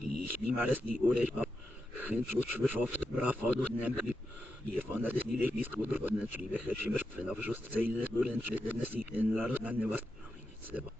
Ihmimares die ureśba, chęczuć wyszowt brafodów negli, jefonatys nilej pisku drgodneczliwe heczimesz pfenowrzus cejle duręczy denesi enlar danywast seba.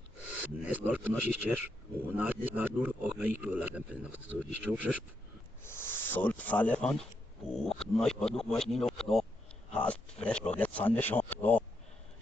Nesport nosi ścież, unady wadur okaj królatem pfenowcu liścią przeszp. Sol psalefon, puchność podług głośniną kto, hast fresh pogacany się kto,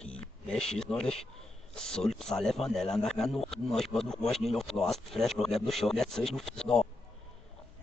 i pesi zdoryś, Schufschisch. Soll Salefan. Buch neu Produkt was nie noch da. Hast fresh doch jetzt an schon da. Die Wäsche ist noch nicht. Soll Salefan der lang kann noch neu Produkt was nie noch da. Hast fresh doch jetzt schon jetzt ist noch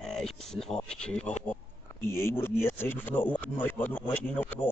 da. Ich bin so schief auf. Ich wurde jetzt ist noch auch neu Produkt was nie noch da.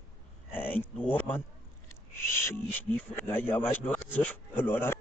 Hängt nur man. Schieß die Frage, ja weiß noch zu verloren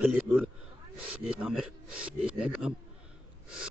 listur, listamech, listekam,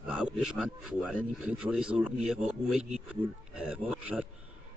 Augustmann, Fuarenik, Cholisur, Nievo, Uegi, Ful, Evokshar,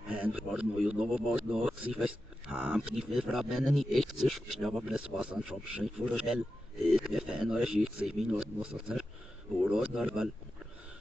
Handford, Mojudovo, Bordo, Sifes, Hamfni, Frabenni, Ekcisch, Schnabba, Bleswasan, Schopschen, Furhel, Ekwefen, Rashik, Semin, Ordnusser, Urod, Narwal,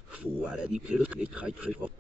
Fuarenik, Kirklik, Hajczykow,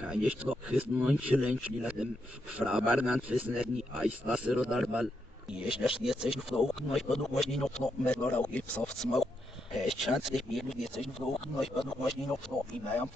Hajeszko, Chysnoń, Cielęczli, Latem, Frabarnan, Fysnetni, Aistasero, Narwal, denk am. Auch ich man vor allem in Control so nie wo wo ich wohl. Äh wo schat. Und war nur jo noch mal noch sie weiß. Haben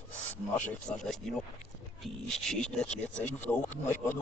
die viel Fragen nicht echt sich. Ich glaube das war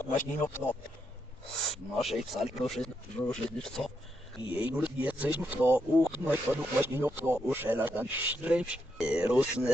dann schon schön vorstellen. Fan och shit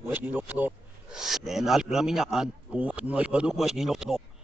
sig min åt måste säga. Och då väl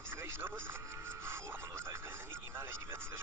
auf zum Es chance nicht mir jetzt sich noch noch noch noch ni noch noch wie mein na chef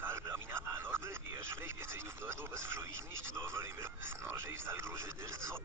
sagt das ni noch. Die schicht jetzt jetzt sich noch noch noch noch ni noch noch. Na chef sagt bloß nicht so.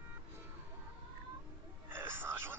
Jej jetzt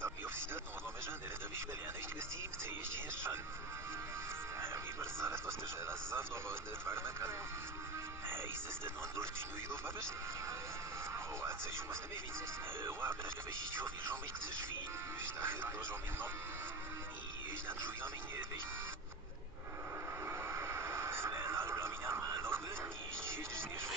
noch da auch noch mal noch was nicht noch da auch schneller dann strebst. Russen ist Zepcho ich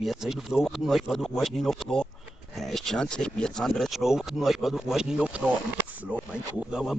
jetzt an ich auch noch mal noch was nicht noch da. Den halt mir an auch noch mal noch was nicht noch da. Ist das was da gut Sara setzt sich wie warm. Den halt mir an noch ich schieß die Zante auch noch mal noch was nicht noch da. Ich nicht so war immer meine Frau mehr fest. Was die was rote Ich šanse pjecan reč rouk, no ich badu važni opno, slot mein kudavam.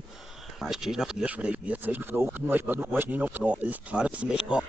A ščina v tješ vrej pjeceš rouk, no ich badu važni opno, ist farb smeko,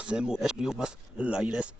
psemu ešljubas, lajles.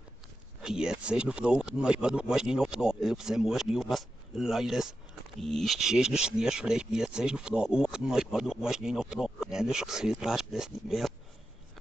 Pjeceš rouk, no ich badu važni opno, psemu ešljubas, lajles. Iść sieźnisz z tješ vrej pjeceš opno, uk, no ich badu važni opno, eniš kshitraš desni mjer.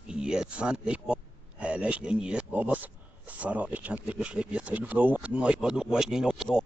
Jecan ich po, heleš njenjes bobas, Sarah ist handlich geschleppt jetzt in Flug. Neu war du was nicht noch da.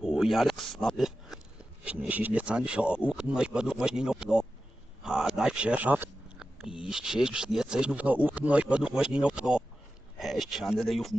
Oh ja, das snappet. Ich nicht ich jetzt handlich auch. Neu war du was nicht noch da. Ha, da ich schafft. Ich chase jetzt in Flug. Neu war du was nicht noch da. Hecht schande der Juf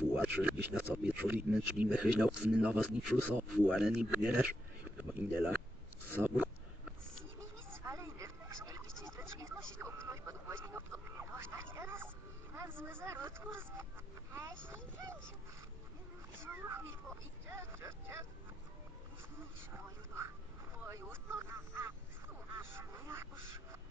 Fuaczyliś na sobie czuliny, czyli mychyźniał sny nowa zniczył so, fuarenik gnielesz, bo inela, sobór.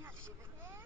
Thank you.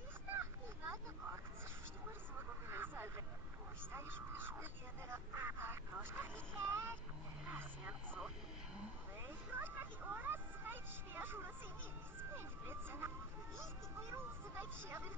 Sabur.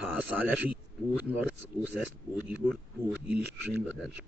Ha, Salafi. Ut norts, usest, udigur, udil, skimmedensk.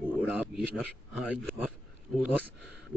Ura, bisnas, hajdfaf, udas,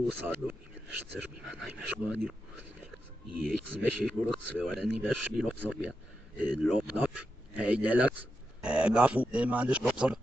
usadu, szcer, najmesz godir. Jeść smyśl, X-Mexikox var en iversk i loppsorget. Loppnapp, heidelaks, gafu, mandelstoppsorg.